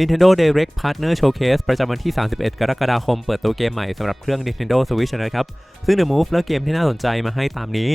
Nintendo Direct Partner Showcase ประจำวันที่ 31 กรกฎาคม เปิดตัวเกมใหม่สำหรับเครื่อง Nintendo Switch นะครับ ซึ่ง The Move และเกมที่น่าสนใจมาให้ตามนี้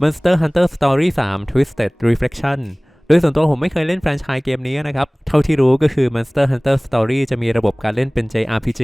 Monster Hunter Story 3 Twisted Reflection โดยส่วนตัวผมไม่เคยเล่นแฟรนไชส์เกมนี้นะครับ เท่าที่รู้ก็คือ Monster Hunter Story จะมีระบบการเล่นเป็น JRPG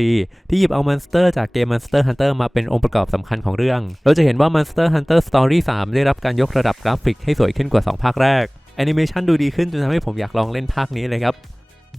ที่หยิบเอา Monster จากเกม Monster Hunter มาเป็นองค์ประกอบสำคัญของเรื่อง เราจะเห็นว่า Monster Hunter Story 3 ได้รับการยกระดับกราฟิกให้สวยขึ้นกว่า 2 ภาคแรกแอนิเมชันดูดีขึ้นจนทำให้ผมอยากลองเล่นภาคนี้เลยครับ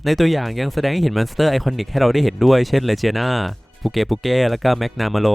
ในตัวอย่างยังแสดงให้เห็นมอนสเตอร์ไอคอนิกให้เราได้เห็นด้วยเช่นเลเจนาปูเกปูเก้แล้วก็แมกนามาโล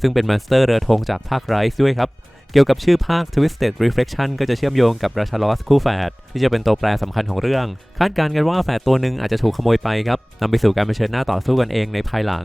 ซึ่งเป็นมอนสเตอร์เรือธงจากภาคไรส์ด้วยครับ เกี่ยวกับชื่อภาค Twisted Reflection ก็จะเชื่อมโยงกับราชาลอสคู่แฝดที่จะเป็นตัวแปรสำคัญของเรื่อง คาดการณ์กันว่าแฝดตัวหนึ่งอาจจะถูกขโมยไปครับนำไปสู่การเผชิญหน้าต่อสู้กันเองในภายหลัง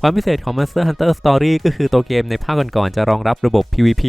ความพิเศษของ Monster Hunter Story ก็คือตัวเกมในภาคก่อนๆจะรองรับระบบ PVP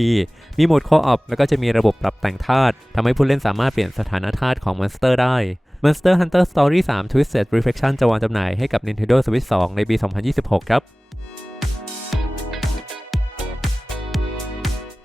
มีโหมด Co-op แล้วก็จะมีระบบปรับแต่งธาตุทำให้ผู้เล่นสามารถเปลี่ยนสถานะธาตุของมอนสเตอร์ได้ Monster Hunter Story 3 Twisted Reflection จะวางจำหน่ายให้กับ Nintendo Switch 2 ในปี 2026 ครับ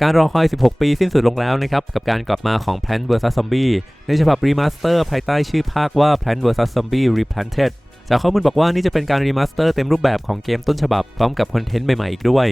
การรอคอย 16 ปีสิ้นสุดลงแล้วนะครับ กับการกลับมาของ Plant vs Zombie ในฉบับรีมาสเตอร์ภายใต้ชื่อภาคว่า Plant vs Zombie Replanted จากข้อมูลบอกว่านี่จะเป็นการรีมาสเตอร์เต็มรูปแบบของเกมต้นฉบับ พร้อมกับคอนเทนต์ใหม่ๆอีกด้วย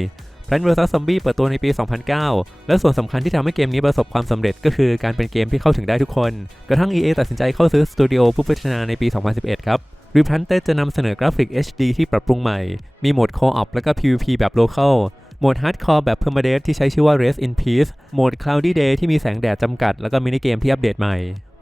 Plant vs Zombie เปิดตัวในปี 2009 และส่วนสำคัญที่ทำให้เกมนี้ประสบความสำเร็จก็คือการเป็นเกมที่เข้าถึงได้ทุกคน กระทั่ง EA ตัดสินใจเข้าซื้อสตูดิโอผู้พัฒนาในปี 2011 ครับ Replanted จะนำเสนอกราฟิก HD ที่ปรับปรุงใหม่ มีโหมด Co-op และก็ PvP แบบ Local โหมดฮาร์ดคอร์แบบเพอร์มาเดสที่ใช้ชื่อว่า Rest in Peace โหมด Cloudy Day ที่มีแสงแดดจำกัด แล้วก็มินิเกมที่อัปเดตใหม่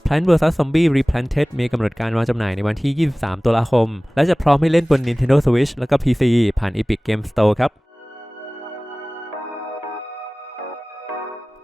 Plant vs Zombie Replanted มีกำหนดการวางจำหน่ายในวันที่ 23 ตุลาคม และจะพร้อมให้เล่นบน Nintendo Switch แล้วก็ PC ผ่าน Epic Game Store ครับ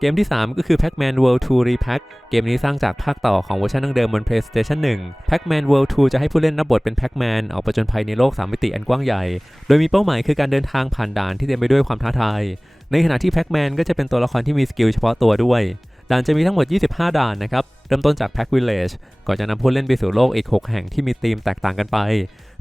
เกมที่ 3 ก็คือ Pac-Man World 2 Repack เกมนี้สร้างจากภาคต่อของเวอร์ชันดั้งเดิมบน PlayStation 1 Pac-Man World 2 จะให้ผู้เล่นรับบทเป็น Pac-Man ออกประจนภัยในโลก 3 มิติอันกว้างใหญ่ โดยมีเป้าหมายคือการเดินทางผ่านด่านที่เต็มไปด้วยความท้าทาย ในขณะที่ Pac-Man ก็จะเป็นตัวละครที่มีสกิลเฉพาะตัวด้วย ด่านจะมีทั้งหมด 25 ด่านนะครับ เริ่มต้นจาก Pac Village ก่อนจะนำผู้เล่นไปสู่โลกอีก 6 แห่งที่มีธีมแตกต่างกันไป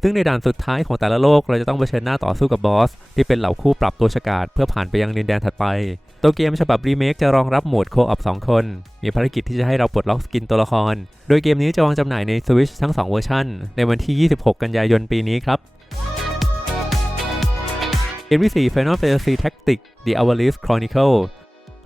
ซึ่งในด่านสุดท้ายของแต่ละโลกเราจะต้องเผชิญหน้าต่อสู้กับบอส ที่เป็นเหล่าคู่ปรับตัวฉกาจเพื่อผ่านไปยังดินแดนถัดไป ตัวเกมฉบับรีเมคจะรองรับโหมดโคออป2คน มีภารกิจที่จะให้เราปลดล็อกสกินตัวละคร โดยเกมนี้จะวางจำหน่ายใน Switch ทั้ง 2 เวอร์ชันในวันที่ 26 กันยายนปีนี้ครับเกมที่4 Final Fantasy Tactics The Hourlist Chronicle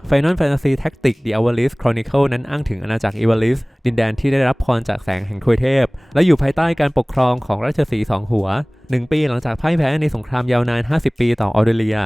Final Fantasy Tactics The Hourlist Chronicle นั้นอ้างถึงอาณาจักร Ivalice ดินแดนที่ได้รับพรจากแสงแห่งทวยเทพ และอยู่ภายใต้การปกครองของราชสีสองหัวหนึ่งปีหลังจากพ่ายแพ้ในสงครามยาวนาน 50 ปีต่อออเดเลีย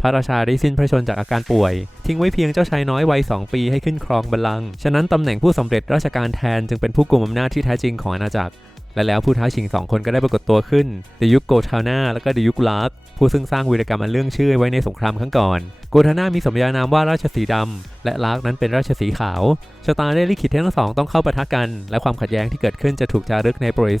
พระราชาได้สิ้นพระชนจากอาการป่วย ทิ้งไว้เพียงเจ้าชายน้อยวัย 2 ปีให้ขึ้นครองบัลลังก์ฉะนั้นตำแหน่งผู้สำเร็จราชการแทนจึงเป็นผู้กุมอำนาจที่แท้จริงของอาณาจักรและแล้วผู้ท้าชิงสองคนก็ได้ปรากฏตัวขึ้นเดยุคโกทาวนาและก็เดยุคลาร์ก ผู้ซึ่งสร้างวีรกรรมอันเรื่องชื่อไว้ในสงครามครั้งก่อนโกทาน่ามีสมญานามว่าราชสีดำและลาร์กนั้นเป็นราชสีขาวชะตาได้ลิขิตให้ทั้งสองต้องเข้าปะทะกัน และความขัดแย้งที่เกิดขึ้นจะถูกจารึกในประวัติ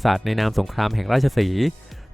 ศาสตร์ในนามสงครามแห่งราชสี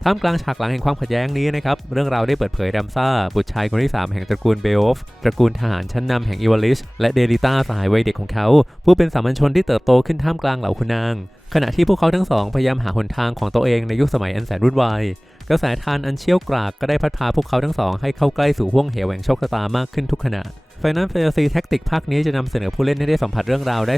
ท่ามกลางฉากหลังแห่งความขัดแย้งนี้นะครับ เรื่องราวได้เปิดเผยแรมซ่า บุตรชายคนที่ 3 แห่งตระกูลเบโอฟตระกูลทหารชั้นนำแห่งอีวาลิช และเดลิต้าสหายวัยเด็กของเขา ผู้เป็นสามัญชนที่เติบโตขึ้นท่ามกลางเหล่าคุณนาง ขณะที่พวกเขาทั้งสองพยายามหาหนทางของตัวเองในยุคสมัยอันแสนวุ่นวาย กระแสทานอันเชี่ยวกรากก็ได้พัดพาพวกเขาทั้งสองให้เข้าใกล้สู่ห้วงเหวแห่งโชคชะตามากขึ้นทุกขณะ Final Fantasy Tactics ภาคนี้จะนำเสนอผู้เล่นให้ได้สัมผัสเรื่องราวได้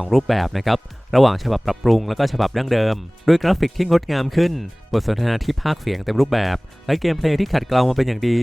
2 รูปแบบนะครับ ระหว่างฉบับปรับปรุงแล้วก็ฉบับดั้งเดิม ด้วยกราฟิกที่งดงามขึ้น บทสนทนาที่ภาคเสียงเต็มรูปแบบ และเกมเพลย์ที่ขัดเกลามาเป็นอย่างดี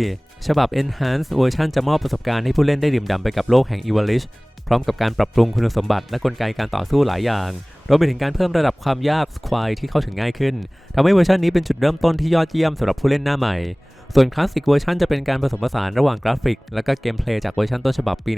ฉบับ Enhanced เวอร์ชันจะมอบประสบการณ์ให้ผู้เล่นได้ดื่มด่ำไปกับโลกแห่ง Ivalice พร้อมกับการปรับปรุงคุณสมบัติและกลไกการต่อสู้หลายอย่าง รวมไปถึงการเพิ่มระดับความยากสควายที่เข้าถึงง่ายขึ้นทำให้เวอร์ชันนี้เป็นจุดเริ่มต้นที่ยอดเยี่ยมสำหรับผู้เล่นหน้าใหม่ ส่วนคลาสสิกเวอร์ชันจะเป็นการผสมผสานระหว่างกราฟิก และก็เกมเพลย์จากเวอร์ชันต้นฉบับปี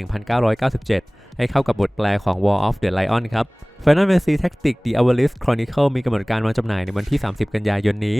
1997 ให้เข้ากับบทแปลของ War of the Lion ครับ Final Fantasy Tactics The Awilis Chronicle มีกำหนดการวางจำหน่ายในวันที่ 30 กันยายนนี้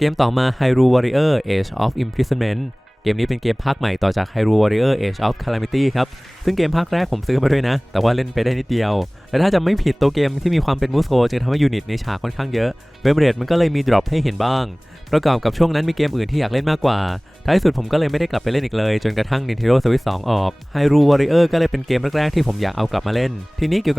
เกมต่อมา Hyrule Warrior Age of Imprisonment เกมนี้เป็นเกมภาคใหม่ต่อจาก Hyrule Warrior Age of Calamity ครับ ซึ่งเกมภาคแรกผมซื้อมาด้วยนะ แต่ว่าเล่นไปได้นิดเดียว และถ้าจะไม่ผิดตัวเกมที่มีความเป็นมูสโกจึงทำให้ยูนิตในฉากค่อนข้างเยอะเฟรมเรทมันก็เลยมีดรอปให้เห็นบ้าง ประกอบกับช่วงนั้นมีเกมอื่นที่อยากเล่นมากกว่า ท้ายสุดผมก็เลยไม่ได้กลับไปเล่นอีกเลย จนกระทั่ง Nintendo Switch 2 ออก Hyrule Warrior ก็เลยเป็นเกมแรกๆที่ผมอยากเอากลับมาเล่น ทีนี้เกี่ยว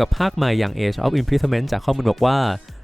กับภาคใหม่อย่าง Age of Imprisonment จากข้อมูลบอกว่า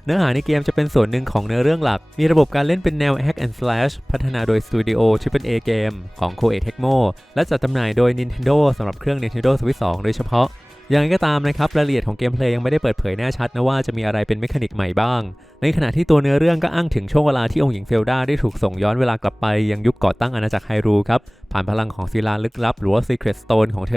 เนื้อหาในเกมจะเป็นส่วนหนึ่งของเนื้อเรื่องหลัก มีระบบการเล่นเป็นแนว Hack and Slash พัฒนาโดย Studio AAA Game ของ Koei Tecmo และจัดจำหน่ายโดย Nintendo สำหรับเครื่อง Nintendo Switch 2 โดยเฉพาะอย่างไรก็ตามนะครับรายละเอียดของเกมเพลย์ยังไม่ได้เปิดเผยแน่ชัดนะว่าจะมีอะไรเป็นเมคานิกใหม่บ้าง ในขณะที่ตัวเนื้อเรื่องก็อ้างถึงช่วงเวลาที่องค์หญิงเฟลดาได้ถูกส่งย้อนเวลากลับไปยังยุคก่อตั้งอาณาจักรไฮรูครับผ่านพลังของศิลาลึกลับหรือว่า Secret Stone ของเธ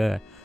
อ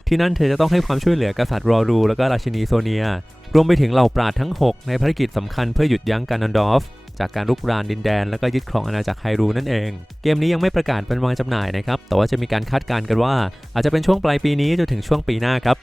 ที่นั่นเธอจะต้องให้ความช่วยเหลือกษัตริย์รอรู และก็ราชินีโซเนีย รวมไปถึงเหล่าปราดทั้ง 6 ในภารกิจสำคัญเพื่อหยุดยั้งการนันดอฟ จากการลุกรานดินแดน และก็ยึดครองอาณาจักรไฮรูนั่นเอง เกมนี้ยังไม่ประกาศเป็นวางจำหน่ายนะครับ แต่ว่าจะมีการคาดการณ์กันว่า อาจจะเป็นช่วงปลายปีนี้จนถึงช่วงปีหน้าครับ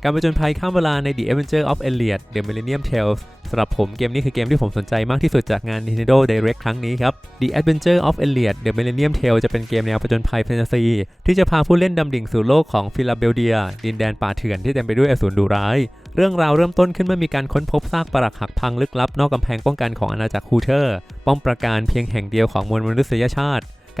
การผจญภัยข้ามเวลาใน The Adventure of Elliot The Millennium Tales สำหรับผมเกมนี้คือเกมที่ผมสนใจมากที่สุดจากงาน Nintendo Direct ครั้งนี้ครับ The Adventure of Elliot The Millennium Tales จะเป็นเกมแนวผจญภัยแฟนตาซี ที่จะพาผู้เล่นดำดิ่งสู่โลกของฟิลาเบลเดีย ดินแดนป่าเถื่อนที่เต็มไปด้วยอสูรดุร้าย เรื่องราวเริ่มต้นขึ้นเมื่อมีการค้นพบซากปรักหักพังลึกลับนอกกำแพงป้องกันของอาณาจักรฮูเทอร์ ป้อมปราการเพียงแห่งเดียวของมวลมนุษยชาติ ก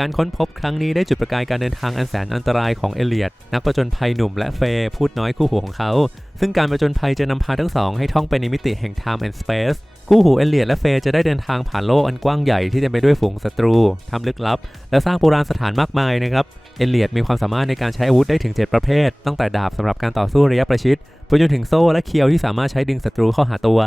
ารค้นพบครั้งนี้ได้จุดประกายการเดินทางอันแสนอันตรายของเอเลียดนักประจนภัยหนุ่มและเฟย์พูดน้อยคู่หูของเขา ซึ่งการประจนภัยจะนำพาทั้งสองให้ท่องไปในมิติแห่ง Time and Space คู่หูเอเลียดและเฟย์จะได้เดินทางผ่านโลกอันกว้างใหญ่ที่เต็มไปด้วยฝูงศัตรูทำลึกลับ และสร้างโบราณสถานมากมายนะครับ เอเลียดมีความสามารถในการใช้อาวุธได้ถึง 7 ประเภท ตั้งแต่ดาบสำหรับการต่อสู้ระยะประชิด ไปจนถึงโซ่และเคียวที่สามารถใช้ดึงศัตรูเข้าหาตัว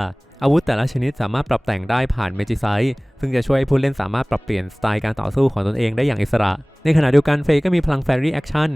อาวุธแต่ละชนิดสามารถปรับแต่งได้ผ่านเมจิไซส์ซึ่งจะช่วยให้ผู้เล่นสามารถปรับเปลี่ยนสไตล์การต่อสู้ของตนเองได้อย่างอิสระ ในขณะเดียวกันเฟย์ก็มีพลังแฟรี่แอคชั่น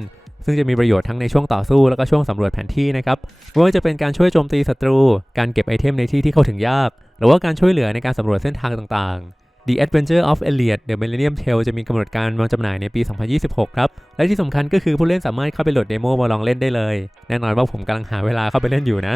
ซึ่งจะมีประโยชน์ทั้งในช่วงต่อสู้แล้วก็ช่วงสำรวจแผนที่นะครับไม่ว่าจะเป็นการช่วยโจมตีศัตรู การเก็บไอเทมในที่ที่เข้าถึงยาก หรือว่าการช่วยเหลือในการสำรวจเส้นทางต่างๆ The Adventure of Elliot The Millennium Tale จะมีกำหนดการวางจำหน่ายในปี 2026 ครับ และที่สำคัญก็คือผู้เล่นสามารถเข้าไปโหลดเดโมมาลองเล่นได้เลย แน่นอนว่าผมกำลังหาเวลาเข้าไปเล่นอยู่นะ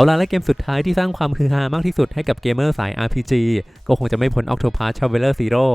เอาล่ะและเกมสุดท้ายที่สร้างความฮือฮามากที่สุดให้กับเกมเมอร์สาย RPG ก็คงจะไม่พ้น Octopath Traveler Zero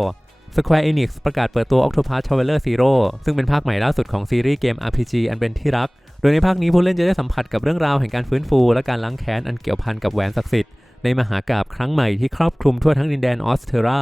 Square Enix ประกาศเปิดตัว Octopath Traveler Zero ซึ่งเป็นภาคใหม่ล่าสุดของซีรีส์เกม RPG อันเป็นที่รัก โดยในภาคนี้ผู้เล่นจะได้สัมผัสกับเรื่องราวแห่งการฟื้นฟู และการล้างแค้นอันเกี่ยวพันกับแหวนศักดิ์สิทธิ์ในมหากาบครั้งใหม่ที่ครอบคลุมทั่วทั้งดินแดนออสเทรา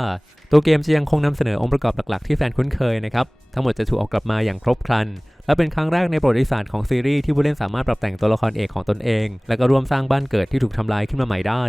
ตัวเกมจะยังคงนำเสนอองค์ประกอบหลักๆที่แฟนคุ้นเคยนะครับ ทั้งหมดจะถูกออกกลับมาอย่างครบครัน และเป็นครั้งแรกในประวัติศาสตร์ของซีรีส์ที่ผู้เล่นสามารถปรับแต่งตัวละครเอกของตนเอง และก็ร่วมสร้างบ้านเกิดที่ถูกทำลายขึ้นมาใหม่ได้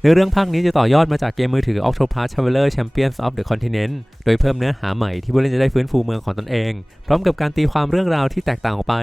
เนื้อเรื่องภาคนี้จะต่อยอดมาจากเกมมือถือ Octopath Traveler Champions of the Continent โดยเพิ่มเนื้อหาใหม่ที่ผู้เล่นจะได้ฟื้นฟูเมืองของตนเอง พร้อมกับการตีความเรื่องราวที่แตกต่างออกไป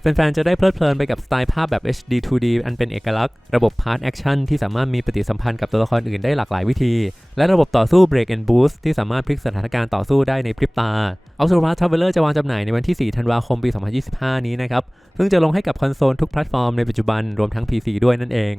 แฟนๆ จะได้เพลิดเพลินไปกับสไตล์ภาพแบบ HD 2D อันเป็นเอกลักษณ์ ระบบพาร์ทแอคชั่นที่สามารถมีปฏิสัมพันธ์กับตัวละครอื่นได้หลากหลายวิธี และระบบต่อสู้ Break and Boost ที่สามารถพลิกสถานการณ์ต่อสู้ได้ในพริบตา Octopath Traveler จะวางจำหน่ายในวันที่ 4 ธันวาคม ปี 2025 นี้นะครับ ซึ่งจะลงให้กับคอนโซลทุกแพลตฟอร์มในปัจจุบันรวมทั้ง PC ด้วยนั่นเอง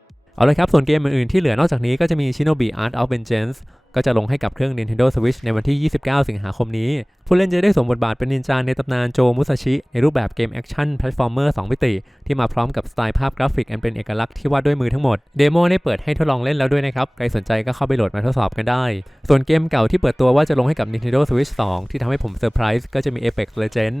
เอาละครับส่วนเกมอื่นๆที่เหลือนอกจากนี้ก็จะมี Shinobi Art of Vengeance ก็จะลงให้กับเครื่อง Nintendo Switch ในวันที่ 29 สิงหาคมนี้ ผู้เล่นจะได้สวมบทบาทเป็นนินจาในตำนานโจมุซาชิ ในรูปแบบเกมแอคชั่นแพลตฟอร์มเมอร์ 2 มิติ ที่มาพร้อมกับสไตล์ภาพกราฟิกอันเป็นเอกลักษณ์ที่วาดด้วยมือทั้งหมด เดโมได้เปิดให้ทดลองเล่นแล้วด้วยนะครับ ใครสนใจก็เข้าไปโหลดมาทดสอบกันได้ ส่วนเกมเก่าที่เปิดตัวว่าจะลงให้กับ Nintendo Switch 2 ที่ทำให้ผมเซอร์ไพรส์ก็จะมี Apex Legends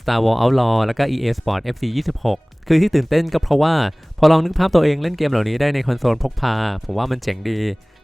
Star Wars Outlaw แล้วก็ EA Sport FC 26 คือที่ตื่นเต้นก็เพราะว่า พอลองนึกภาพตัวเองเล่นเกมเหล่านี้ได้ในคอนโซลพกพา ผมว่ามันเจ๋งดี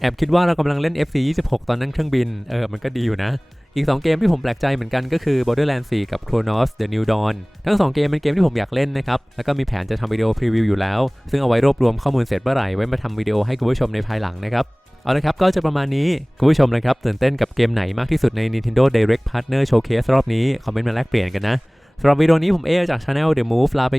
แอบคิดว่าเรากำลังเล่น FC 26 ตอนนั่งเครื่องบิน เออ มันก็ดีอยู่นะ อีก 2 เกมที่ผมแปลกใจเหมือนกันก็คือ Borderlands 4 กับ Chronos The New Dawn ทั้ง 2 เกมเป็นเกมที่ผมอยากเล่นนะครับ แล้วก็มีแผนจะทำวิดีโอพรีวิวอยู่แล้ว ซึ่งเอาไว้รวบรวมข้อมูลเสร็จเมื่อไหร่ไว้มาทำวิดีโอให้คุณผู้ชมในภายหลังนะครับเอาละครับ ก็จะประมาณนี้ คุณผู้ชมนะครับ ตื่นเต้นกับเกมไหนมากที่สุดใน Nintendo Direct Partner Showcase รอบนี้ คอมเมนต์มาแลกเปลี่ยนกันนะ สำหรับวิดีโอนี้ผมเอจาก Channel The Move ลาไป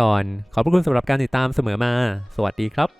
ก่อน ขอบพระคุณสำหรับการติดตามเสมอมา สวัสดีครับ